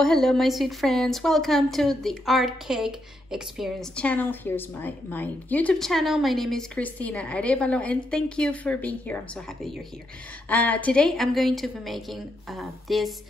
Hello, hello, my sweet friends. Welcome to the Art Cake Experience channel. Here's my, my YouTube channel. My name is Cristina Arevalo, and thank you for being here. I'm so happy you're here. Uh, today, I'm going to be making uh, this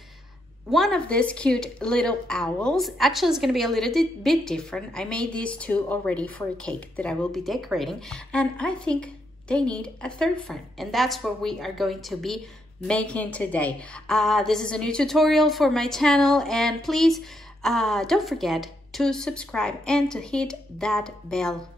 one of these cute little owls. Actually, it's going to be a little bit different. I made these two already for a cake that I will be decorating, and I think they need a third friend, and that's what we are going to be making today. Uh, this is a new tutorial for my channel and please uh, don't forget to subscribe and to hit that bell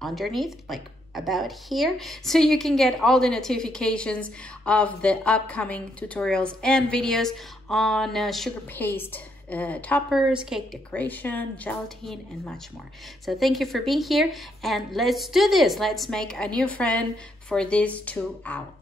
underneath like about here so you can get all the notifications of the upcoming tutorials and videos on uh, sugar paste uh, toppers, cake decoration, gelatin, and much more. So thank you for being here and let's do this. Let's make a new friend for these two owls.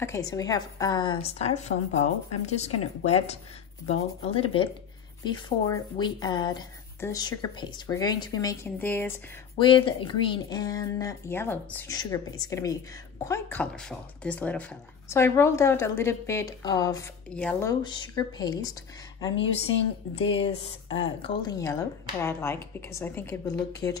Okay, so we have a styrofoam bowl. I'm just gonna wet the bowl a little bit before we add the sugar paste. We're going to be making this with green and yellow sugar paste. It's gonna be quite colorful, this little fella. So I rolled out a little bit of yellow sugar paste. I'm using this uh, golden yellow that I like because I think it will look good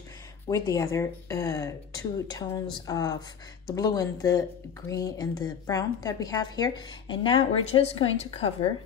with the other uh, two tones of the blue and the green and the brown that we have here. And now we're just going to cover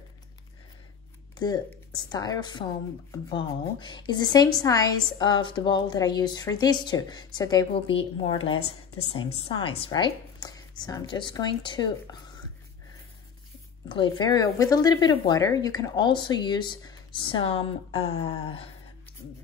the styrofoam ball. It's the same size of the ball that I used for these two. So they will be more or less the same size, right? So I'm just going to well with a little bit of water. You can also use some uh,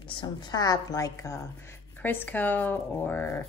some fat like uh, Crisco or,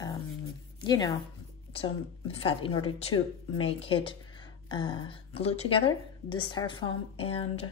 um, you know, some fat in order to make it uh, glue together, the styrofoam and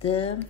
the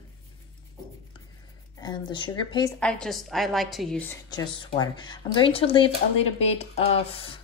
and the sugar paste. I just, I like to use just water. I'm going to leave a little bit of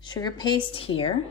sugar paste here.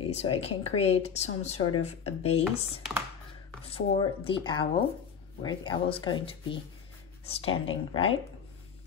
Okay, so I can create some sort of a base for the owl, where the owl is going to be standing, right?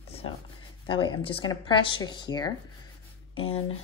So that way I'm just gonna pressure here and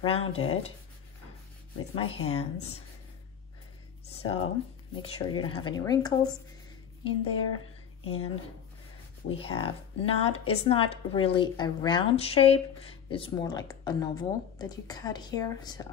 round it with my hands. So make sure you don't have any wrinkles in there. And we have not, it's not really a round shape. It's more like a oval that you cut here. So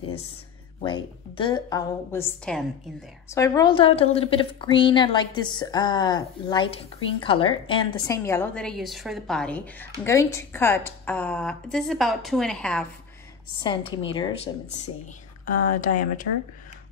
this way. The owl was 10 in there. So i rolled out a little bit of green. I like this uh, light green color and the same yellow that i used for the body. I'm going to cut uh, this is about two and a half centimeters. Let me see uh, diameter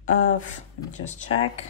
of let me just check.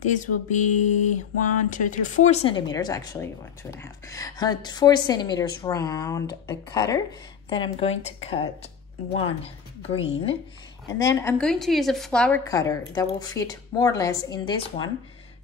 These will be one two three four centimeters actually one two and a half. Uh, four centimeters round a cutter. Then i'm going to cut one green and then I'm going to use a flower cutter that will fit more or less in this one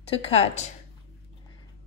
to cut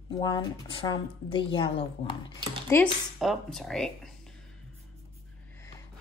one from the yellow one. This, oh, I'm sorry.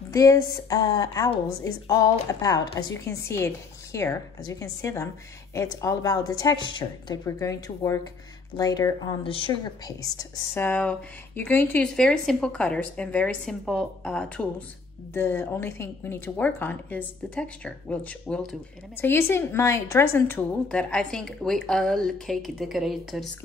This uh, owls is all about, as you can see it here, as you can see them, it's all about the texture that we're going to work later on the sugar paste. So you're going to use very simple cutters and very simple uh, tools the only thing we need to work on is the texture, which we'll do in a minute. So using my Dresden tool that I think we all cake decorators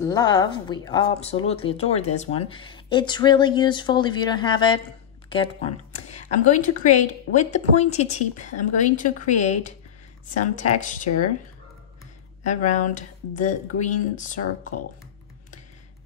love, we absolutely adore this one. It's really useful. If you don't have it, get one. I'm going to create, with the pointy tip, I'm going to create some texture around the green circle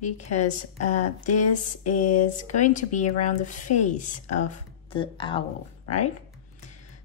because uh, this is going to be around the face of the owl, right?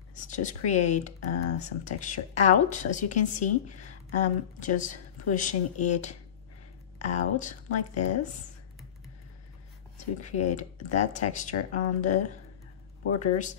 Let's just create uh, some texture out, as you can see. Um, just pushing it out like this to create that texture on the borders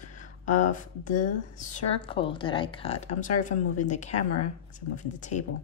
of the circle that I cut. I'm sorry if I'm moving the camera, because I'm moving the table.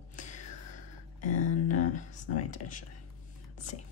And uh, it's not my intention. Let's see.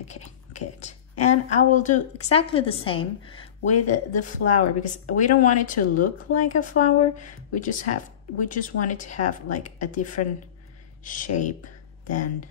Okay, good. And I will do exactly the same with the flower because we don't want it to look like a flower. We just have, we just want it to have like a different shape than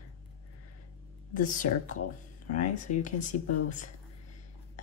the circle, right? So you can see both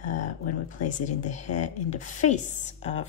uh, when we place it in the head, in the face of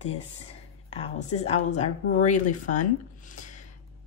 this owls. These owls are really fun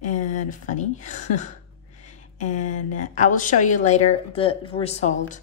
and funny. and I will show you later the result,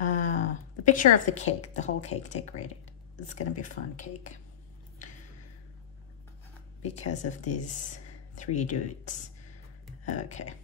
uh, the picture of the cake, the whole cake decorated. It's gonna be a fun cake because of these three dudes. Okay.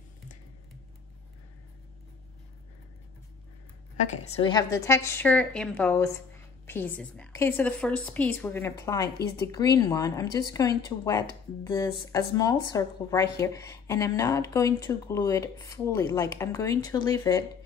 Okay, so we have the texture in both pieces now. Okay, so the first piece we're gonna apply is the green one. I'm just going to wet this, a small circle right here, and I'm not going to glue it fully, like I'm going to leave it,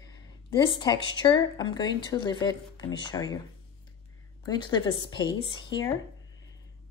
this texture, I'm going to leave it, let me show you. I'm going to leave a space here,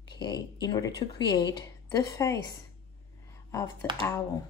okay, in order to create the face of the owl.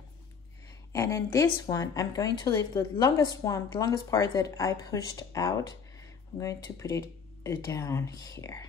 And in this one, I'm going to leave the longest one, the longest part that I pushed out. I'm going to put it down here.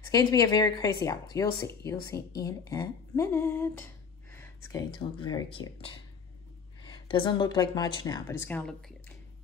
It's going to be a very crazy owl. You'll see. You'll see in a minute. It's going to look very cute. Doesn't look like much now, but it's going to look cute.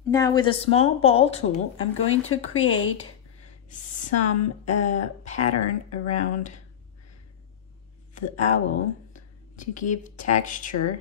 Now with a small ball tool, I'm going to create some uh, pattern around the owl to give texture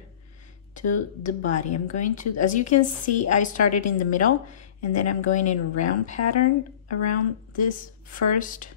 to the body. I'm going to, as you can see, I started in the middle and then I'm going in round pattern around this first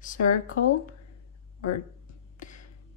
circle or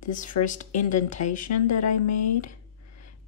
this first indentation that I made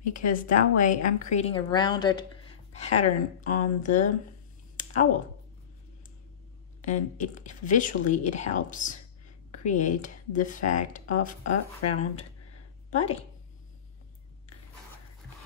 because that way I'm creating a rounded pattern on the owl. And it visually it helps create the fact of a round body.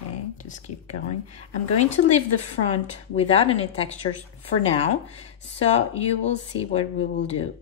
Okay just keep going. I'm going to leave the front without any textures for now so you will see what we will do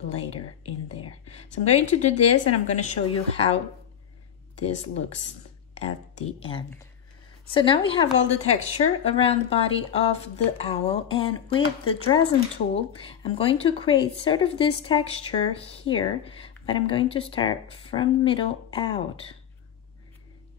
later in there. So i'm going to do this and i'm going to show you how this looks at the end so now we have all the texture around the body of the owl and with the Dresden tool, I'm going to create sort of this texture here, but I'm going to start from middle out.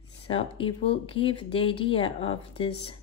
So it will give the idea of this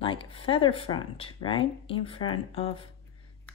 like feather front, right? In front of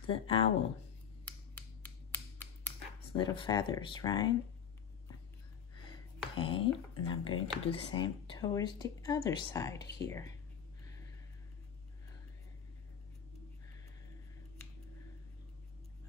the owl. It's little feathers, right? Okay, and I'm going to do the same towards the other side here.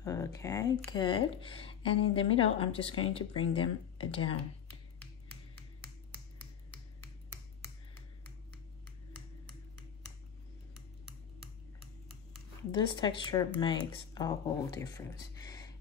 Okay, good. And in the middle, I'm just going to bring them down. this texture makes a whole difference.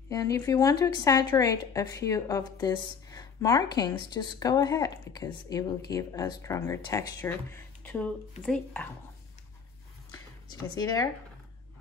And if you want to exaggerate a few of these markings, just go ahead because it will give a stronger texture to the owl. As you can see there,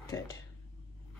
good,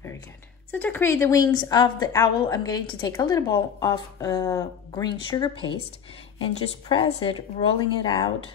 very good. So to create the wings of the owl, I'm going to take a little ball of uh, green sugar paste and just press it, rolling it out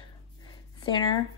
thinner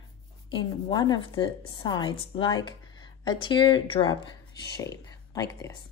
in one of the sides like a teardrop shape like this,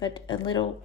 but a little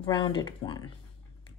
rounded one.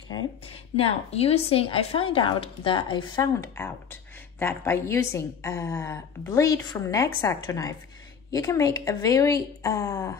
Okay. Now using, I find out that I found out that by using a blade from an X-Acto knife, you can make a very uh,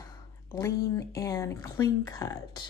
lean and clean cut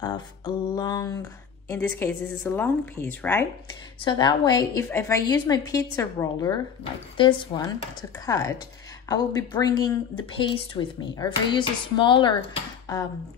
of a long, in this case, this is a long piece, right? So that way, if, if I use my pizza roller, like this one, to cut, I will be bringing the paste with me. Or if I use a smaller um,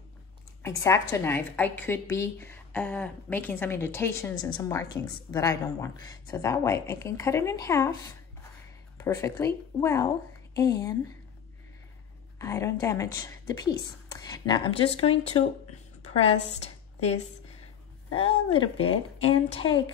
X-Acto knife, I could be uh, making some indentations and some markings that I don't want. So that way I can cut it in half perfectly well and I don't damage the piece. Now I'm just going to press this a little bit and take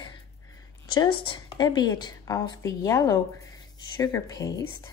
just a bit of the yellow sugar paste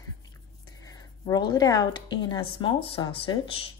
Roll it out in a small sausage,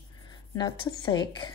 not too thick.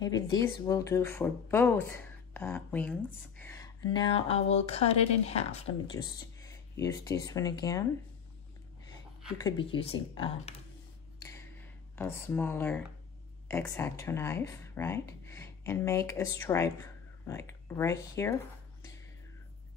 Maybe this will do for both uh, wings. Now I will cut it in half. Let me just use this one again. You could be using a, a smaller X-Acto knife, right? And make a stripe like right here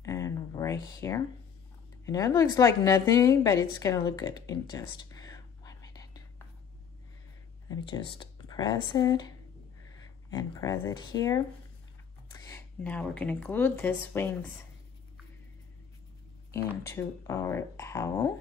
and right here. and it looks like nothing, but it's gonna look good in just one minute. Let me just press it and press it here. Now we're gonna glue these wings into our owl.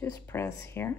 Just press here.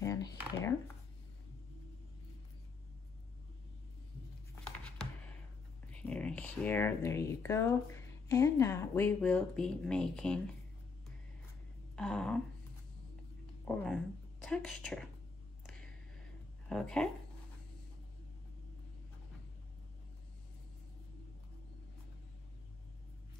And here. Here and here, there you go. And now we will be making uh, our own texture. Okay.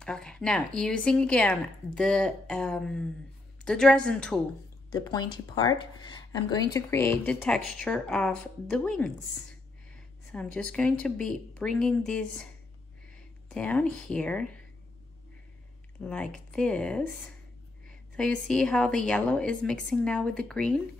Okay, now using again the, um, the Dresden tool, the pointy part, I'm going to create the texture of the wings. So I'm just going to be bringing this down here like this. So you see how the yellow is mixing now with the green?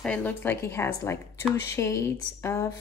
So it looks like it has like two shades of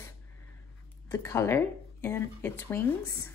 the color in its wings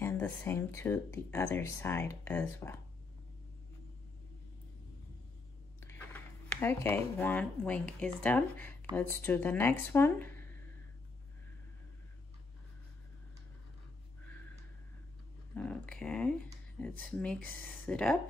and the same to the other side as well. Okay, one wing is done. Let's do the next one. Okay, let's mix it up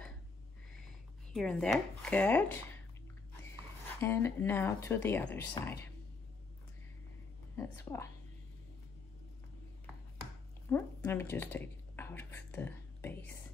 here and there. Good. And now to the other side as well. Let me just take out of the base.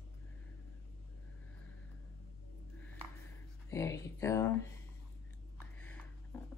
There you go.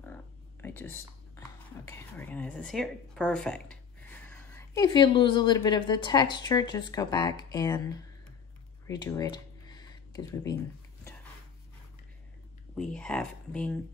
Uh, I just, okay, organize this here. Perfect. If you lose a little bit of the texture, just go back and redo it because we've been, we have been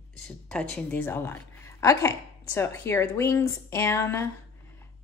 touching this a lot. Okay, so here are the wings and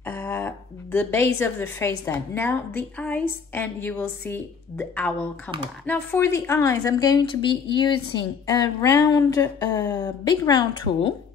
uh, the base of the face done. Now the eyes and you will see the owl come alive. Now for the eyes, I'm going to be using a round, uh, big round tool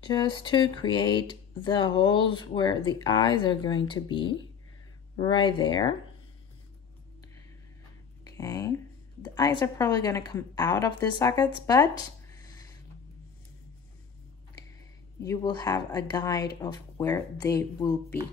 just to create the holes where the eyes are going to be right there. Okay, the eyes are probably going to come out of the sockets, but you will have a guide of where they will be.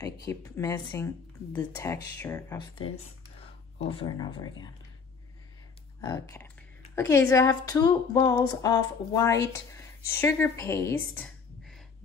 I keep messing the texture of this over and over again. Okay. Okay, so I have two balls of white sugar paste.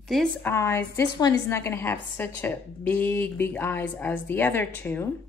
This eyes, this one is not gonna have such a big, big eyes as the other two,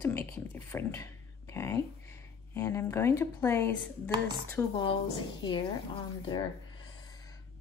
to make him different, okay? And I'm going to place these two balls here there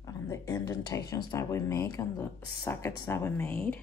on the indentations that we make, on the sockets that we made.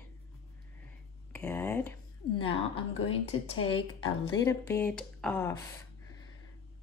Good. Now I'm going to take a little bit of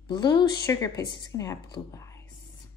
blue sugar paste. It's gonna have blue eyes.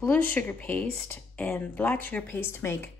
Blue sugar paste and black sugar paste to make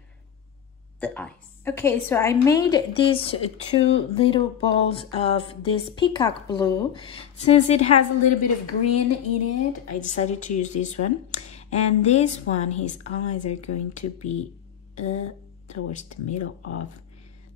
the eyes. Okay, so I made these two little balls of this peacock blue. Since it has a little bit of green in it, I decided to use this one. And this one, his eyes are going to be uh, towards the middle of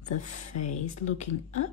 the face, looking up.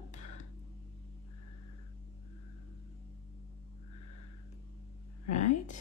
Right?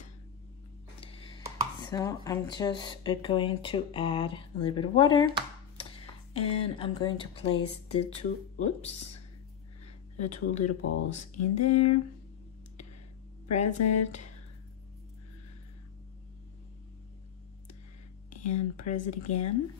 So I'm just uh, going to add a little bit of water and I'm going to place the two, oops, the two little balls in there, press it, and press it again.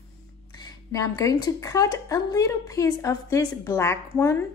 Now I'm going to cut a little piece of this black one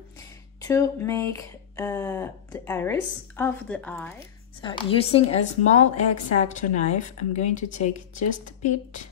to make uh, the iris of the eye. So using a small X-Acto knife, I'm going to take just a bit,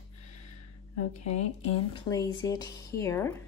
okay, and place it here.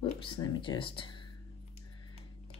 Whoops, let me just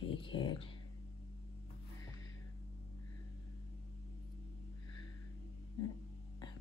take it.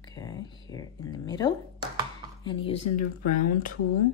Okay here in the middle. And using the round tool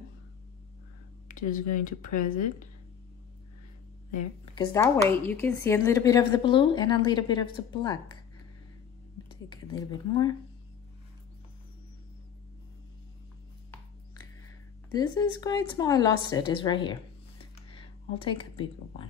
just going to press it. There. Because that way you can see a little bit of the blue and a little bit of the black. Take a little bit more this is quite small I lost it it's right here I'll take a bigger one.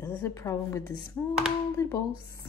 This is a problem with the small little balls.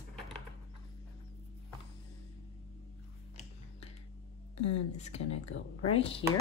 And it's gonna go right here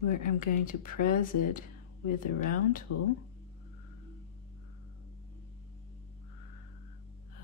where I'm going to press it with the round tool.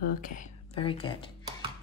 Okay, very good.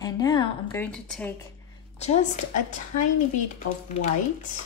And now I'm going to take just a tiny bit of white.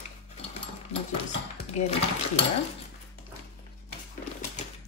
Let me just get it here.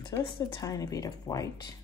Just a tiny bit of white.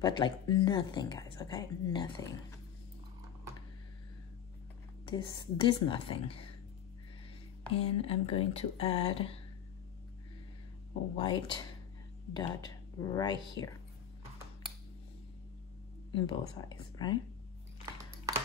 But like nothing, guys, okay? Nothing. This, this nothing and I'm going to add white dot right here in both eyes, right?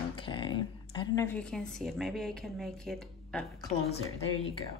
Okay, I don't know if you can see it. Maybe I can make it uh, closer. There you go.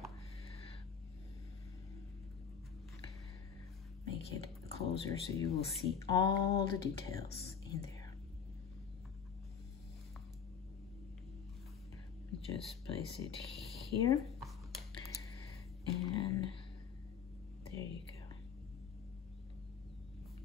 Make it closer so you will see all the details in there. Just place it here and there you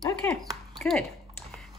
go. Okay, good.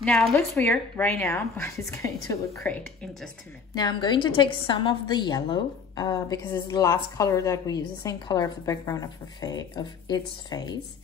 Now it looks weird right now, but it's going to look great in just a minute. Now I'm going to take some of the yellow uh, because it's the last color that we use, the same color of the background of her face, of its face.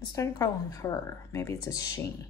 I started calling her, maybe it's a she.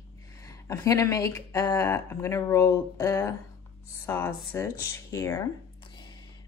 I'm gonna make, uh, I'm gonna roll a sausage here.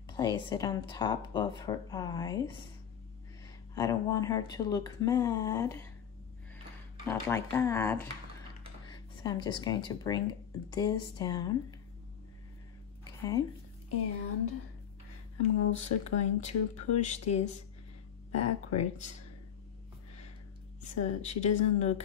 Place it on top of her eyes. I don't want her to look mad. Not like that. I'm just going to bring this down. Okay. And I'm also going to push this backwards so she doesn't look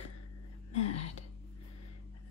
mad.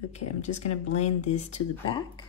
Okay, I'm just gonna blend this to the back.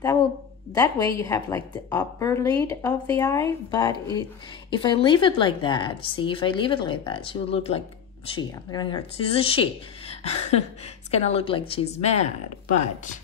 That will that way you have like the upper lid of the eye but it if i leave it like that see if i leave it like that she will look like she i'm she's a she it's gonna look like she's mad but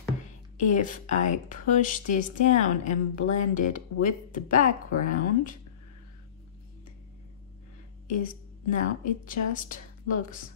if i push this down and blend it with the background is now it just looks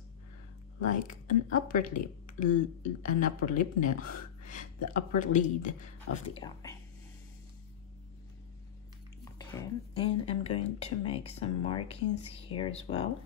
like an upper lip an upper lip now the upper lid of the eye Okay, and I'm going to make some markings here as well.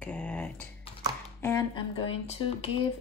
Good. And I'm going to give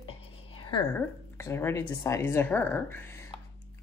her, because I already decided it's a her,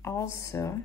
also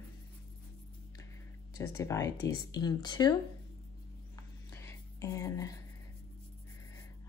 just divide this in two and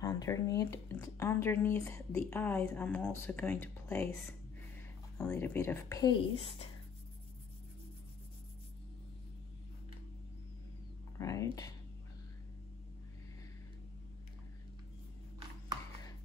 underneath underneath the eyes I'm also going to place a little bit of paste. Right?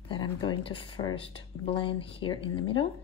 That I'm going to first blend here in the middle.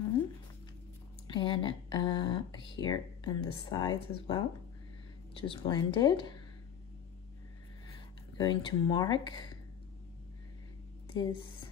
Mm -hmm. And uh, here on the sides as well. Just blend it. I'm going to mark this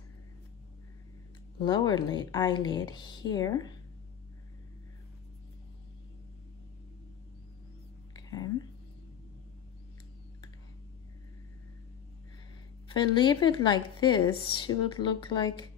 lower lid, eyelid here. Okay. If I leave it like this, she would look like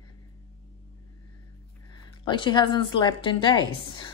like she hasn't slept in days.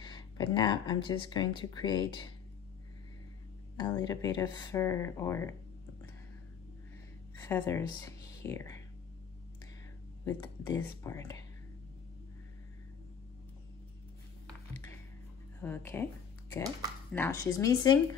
but now I'm just going to create a little bit of fur or feathers here with this part. Okay, good. Now she's missing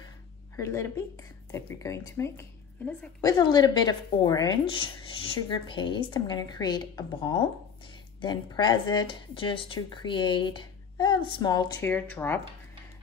her little beak that we're going to make in a second. With a little bit of orange sugar paste, I'm gonna create a ball, then press it just to create a small teardrop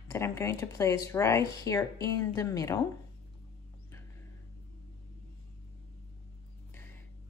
that I'm going to place right here in the middle.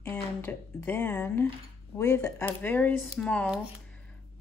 and then with a very small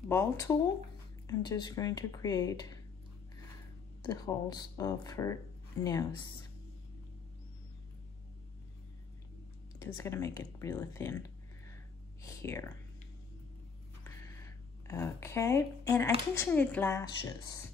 ball tool I'm just going to create the holes of her nose just gonna make it really thin here okay okay? And I think she needs lashes.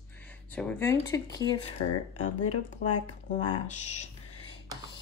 So we're going to give her a little black lash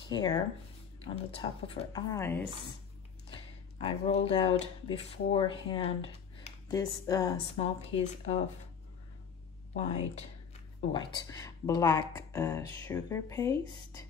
here on the top of her eyes. I rolled out beforehand this uh, small piece of white, white, black uh, sugar paste.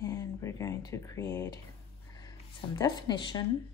And we're going to create some definition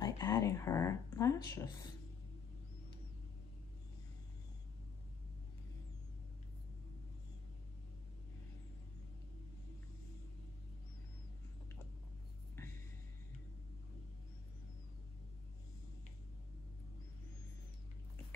by adding her lashes.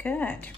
Good.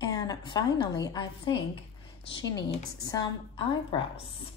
And finally, I think she needs some eyebrows.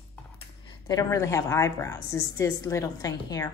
They don't really have eyebrows. It's this little thing here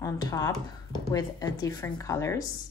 on top with uh, different colors.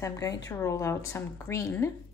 So I'm going to roll out some green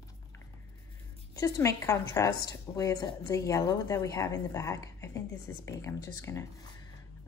just to make contrast with the yellow that we have in the back. I think this is big. I'm just gonna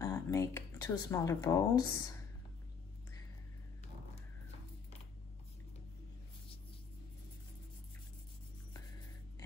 uh, make two smaller bowls.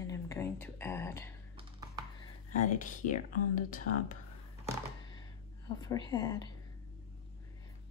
And I'm going to add, add it here on the top of her head,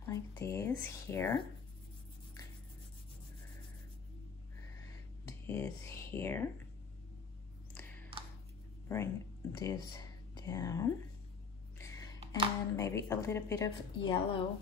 like this here. This here. Bring this down and maybe a little bit of yellow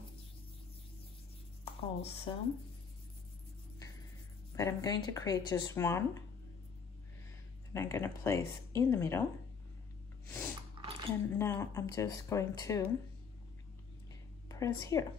also but I'm going to create just one and I'm going to place in the middle. And now I'm just going to press here.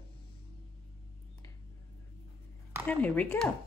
And here we go.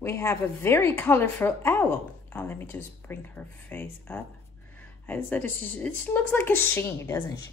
We have a very colorful owl oh let me just bring her face up. I said it looks like a she doesn't she?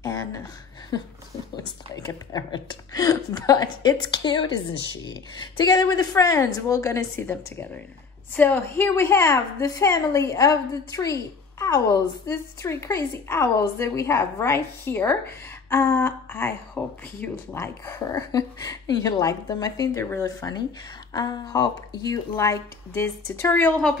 And looks like a parrot. But it's cute isn't she? Together with the friends. We're gonna see them together so here we have the family of the three owls these three crazy owls that we have right here. Uh, I hope you like her. You like them. I think they're really funny. Uh, hope you liked this tutorial. Hope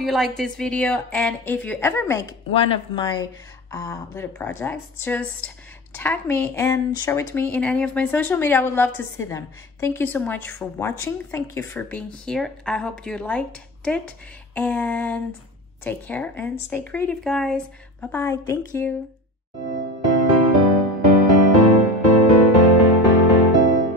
you liked this video. And if you ever make one of my uh, little projects just tag me and show it to me in any of my social media. I would love to see them. Thank you so much for watching. Thank you for being here. I hope you liked it and take care and stay creative, guys. Bye-bye. Thank you.